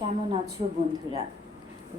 কেমন আছো বন্ধুরা?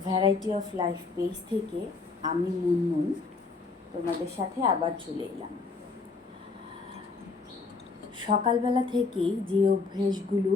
ভ্যারাইটি অফ লাইফ পেজ থেকে আমি মুনমুন, তোমাদের সাথে আবার চলে এলাম। সকালবেলা থেকেই যে অভ্যেসগুলো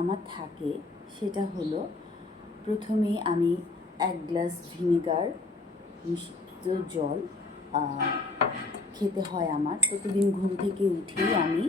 আমার থাকে, সেটা হলো প্রথমে আমি এক গ্লাস ভিনেগার, মিশ্রিত জল খেতে হয় আমার। প্রতিদিন ঘুম থেকে উঠেই আমি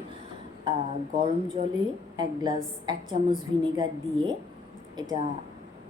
গরম জলে এক গ্লাস, এক চামচ ভিনেগার দিয়ে এটা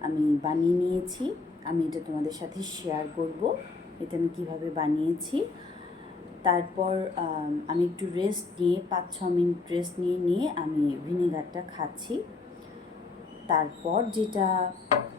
আমি বানিয়ে নিয়েছি। আমি এটা তোমাদের সাথে শেয়ার করব, এটা আমি কীভাবে বানিয়েছি। তারপর আমি একটু রেস্ট নিয়ে পাঁচ ছ মিনিট রেস্ট নিয়ে নিয়ে আমি ভিনেগারটা খাচ্ছি। তারপর যেটা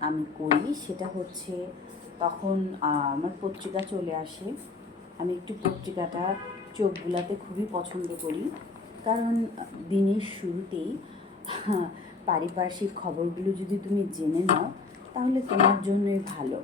আমি করি, সেটা হচ্ছে তখন আমার পত্রিকা চলে আসে। আমি একটু পত্রিকাটা চোখ বুলাতে খুবই পছন্দ করি। কারণ দিনের শুরুতেই পারিপার্শ্বিক খবরগুলো যদি তুমি জেনে নাও, তাহলে তোমার জন্যই ভালো।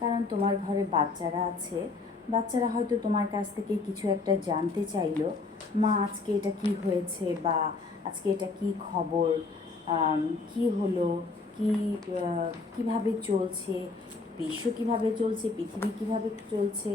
কারণ তোমার ঘরে বাচ্চারা আছে, বাচ্চারা হয়তো তোমার কাছ থেকে কিছু একটা জানতে চাইলো, মা, আজকে এটা কি হয়েছে? বা, আজকে এটা কি খবর? কি হলো? কি কীভাবে চলছে? বিশ্ব কীভাবে চলছে? পৃথিবী কীভাবে চলছে?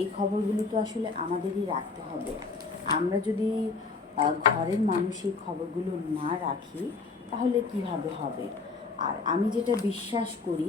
এই খবরগুলো তো আসলে আমাদেরই রাখতে হবে। আমরা যদি ঘরের মানুষ এই খবরগুলো না রাখি তাহলে কীভাবে হবে? আর আমি যেটা বিশ্বাস করি,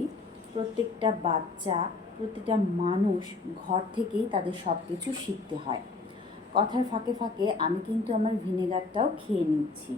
প্রত্যেকটা বাচ্চা প্রতিটা মানুষ ঘর থেকেই তাদের সব কিছু শিখতে হয়। কথার ফাঁকে ফাঁকে আমি কিন্তু আমার ভিনেগারটাও খেয়ে নিচ্ছি।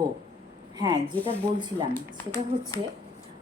ও হ্যাঁ যেটা বলছিলাম, সেটা হচ্ছে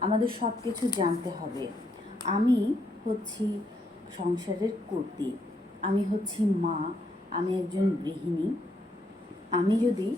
আমাদের সব কিছু জানতে হবে। আমি হচ্ছি সংসারের কর্তী আমি হচ্ছি মা, আমি একজন গৃহিণী। আমি যদি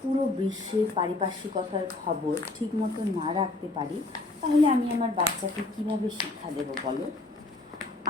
পুরো বিশ্বের পারিপার্শ্বিকতার খবর ঠিকমতো না রাখতে পারি, তাহলে আমি আমার বাচ্চাকে কীভাবে শিক্ষা দেব বলো?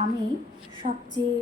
আমি সবচেয়ে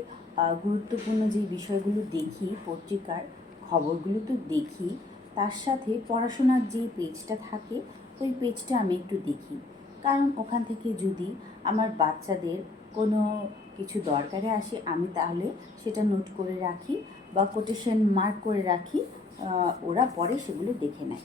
গুরুত্বপূর্ণ যে বিষয়গুলো দেখি, পত্রিকার খবরগুলো তো দেখি, তার সাথে পড়াশোনার যে পেজটা থাকে, ওই পেজটা আমি একটু দেখি। কারণ ওখান থেকে যদি আমার বাচ্চাদের কোনো কিছু দরকারে আসে, আমি তাহলে সেটা নোট করে রাখি বা কোটেশন মার্ক করে রাখি ওরা পরে সেগুলো দেখে নেয়।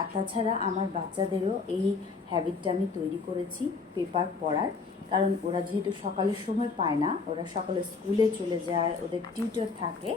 আর তাছাড়া আমার বাচ্চাদেরও এই হ্যাবিটটা আমি তৈরি করেছি পেপার পড়ার, কারণ ওরা যেহেতু সকালের সময় পায় না, ওরা সকালে স্কুলে চলে যায়, ওদের টিউটার থাকে,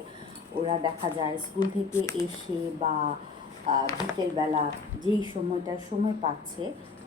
ওরা দেখা যায় স্কুল থেকে এসে বা বিকেলবেলা যেই সময়টা সময় পাচ্ছে,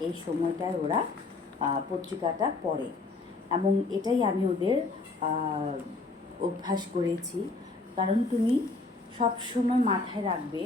এই সময়টায় ওরা পত্রিকাটা পড়ে। এবং এটাই আমি ওদের অভ্যাস করেছি। কারণ তুমি সব সময় মাথায় রাখবে,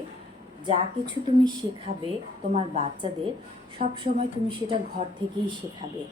যা কিছু তুমি শেখাবে তোমার বাচ্চাদের, সব সময় তুমি সেটা ঘর থেকেই শেখাবে।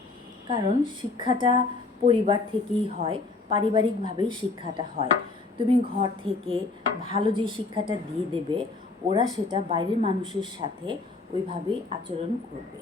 কারণ শিক্ষাটা পরিবার থেকেই হয়, পারিবারিকভাবেই শিক্ষাটা হয়। তুমি ঘর থেকে ভালো যে শিক্ষাটা দিয়ে দেবে, ওরা সেটা বাইরের মানুষের সাথে ওইভাবেই আচরণ করবে।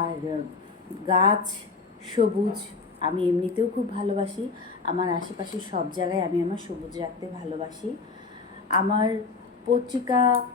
আর গাছ সবুজ। আমি এমনিতেও খুব ভালোবাসি। আমার আশেপাশে সব জায়গায় আমি আমার সবুজ রাখতে ভালোবাসি। আমার পত্রিকা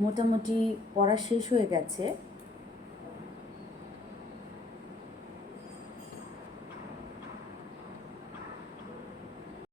মোটামুটি পড়া শেষ হয়ে গেছে।